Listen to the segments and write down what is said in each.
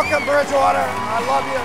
Welcome, Bridgewater. I love you.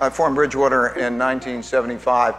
I formed Bridgewater in 1975.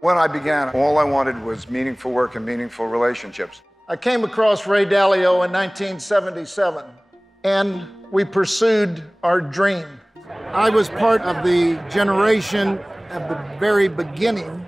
When I began, all I wanted was meaningful work and meaningful relationships. I came across Ray Dalio in 1977, and we pursued our dream. I was part of the generation at the very beginning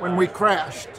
when we crashed.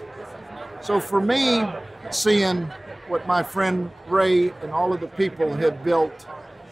So for me, seeing what my friend Ray and all of the people had built,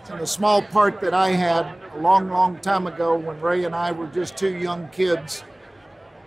and the small part that I had a long, long time ago when Ray and I were just two young kids,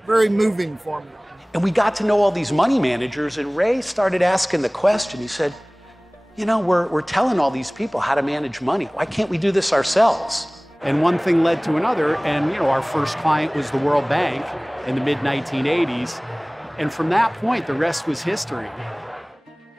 very moving for me. And we got to know all these money managers, and Ray started asking the question. He said, You know, we're, we're telling all these people how to manage money. Why can't we do this ourselves? And one thing led to another, and you know, our first client was the World Bank in the mid 1980s. And from that point, the rest was history.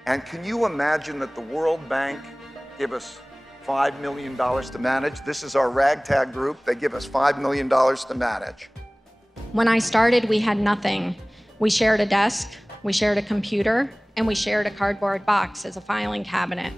And can you imagine that the World Bank give us $5 million to manage? This is our ragtag group. They give us $5 million to manage. When I started, we had nothing. We shared a desk, we shared a computer, and we shared a cardboard box as a filing cabinet.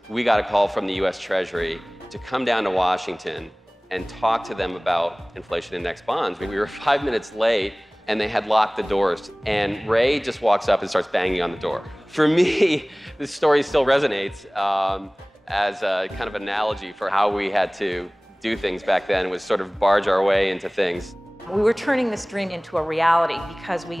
We got a call from the US Treasury to come down to Washington and talk to them about inflation index bonds. We were five minutes late and they had locked the doors. And Ray just walks up and starts banging on the door. For me, this story still resonates um, as a kind of analogy for how we had to do things back then was sort of barge our way into things. We were turning this dream into a reality because we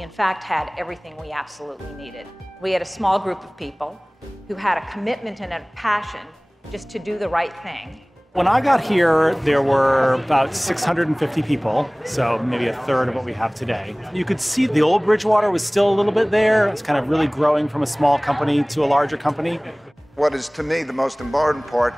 in fact had everything we absolutely needed. We had a small group of people who had a commitment and a passion just to do the right thing. When I got here, there were about 650 people, so maybe a third of what we have today. You could see the old Bridgewater was still a little bit there. It's kind of really growing from a small company to a larger company. What is to me the most important part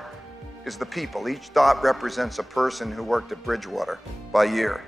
is the people. Each dot represents a person who worked at Bridgewater by year.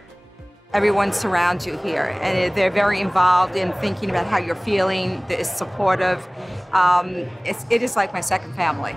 Everyone surrounds you here, and they're very involved in thinking about how you're feeling. It's supportive. Um, it's, it is like my second family.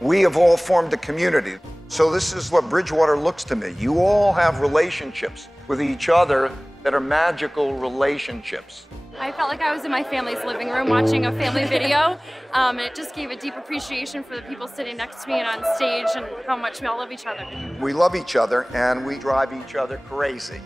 We have all formed a community. So this is what Bridgewater looks to me. You all have relationships with each other that are magical relationships. I felt like I was in my family's living room watching a family video, um, and it just gave a deep appreciation for the people sitting next to me and on stage and how much we all love each other. We love each other and we drive each other crazy,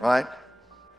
right?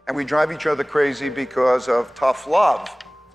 And we drive each other crazy because of tough love.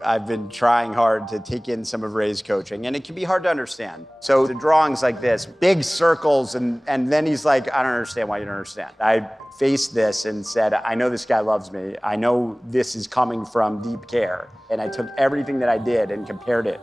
I've been trying hard to take in some of Ray's coaching, and it can be hard to understand. So the drawings like this, big circles, and, and then he's like, I don't understand why you don't understand. I faced this and said, I know this guy loves me. I know this is coming from deep care. And I took everything that I did and compared it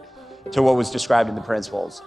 to what was described in the principles.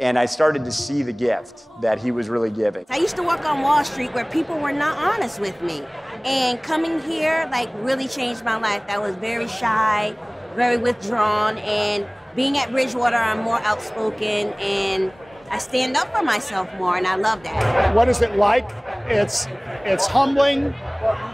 And I started to see the gift that he was really giving. I used to work on Wall Street where people were not honest with me. And coming here, like, really changed my life. I was very shy, very withdrawn, and being at Bridgewater, I'm more outspoken and I stand up for myself more, and I love that. What is it like? It's it's humbling,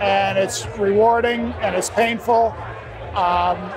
and it's rewarding, and it's painful, um,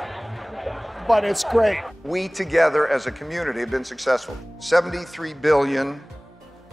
but it's great. We together as a community have been successful. 73 billion,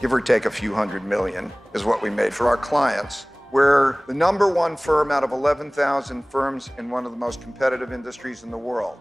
give or take a few hundred million, is what we made for our clients. We're the number one firm out of 11,000 firms in one of the most competitive industries in the world.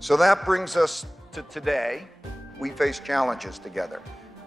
So that brings us to today. We face challenges together.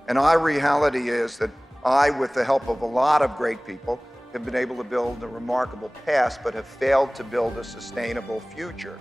And our reality is that I, with the help of a lot of great people, have been able to build a remarkable past, but have failed to build a sustainable future.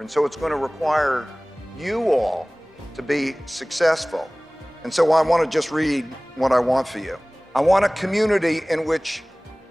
And so it's going to require you all to be successful. And so I want to just read what I want for you. I want a community in which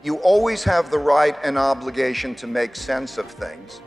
you always have the right and obligation to make sense of things.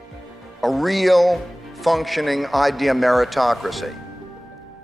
A real, functioning idea meritocracy.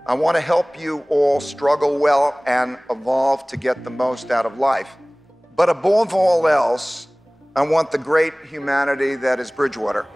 I want to help you all struggle well and evolve to get the most out of life. But above all else, I want the great humanity that is Bridgewater.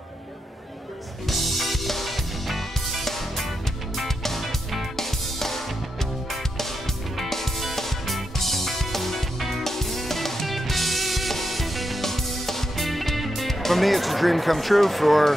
For me, it's a dream come true. For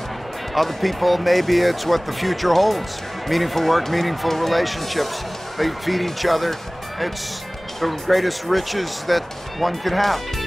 other people, maybe it's what the future holds. Meaningful work, meaningful relationships. They feed each other. It's the greatest riches that one could have.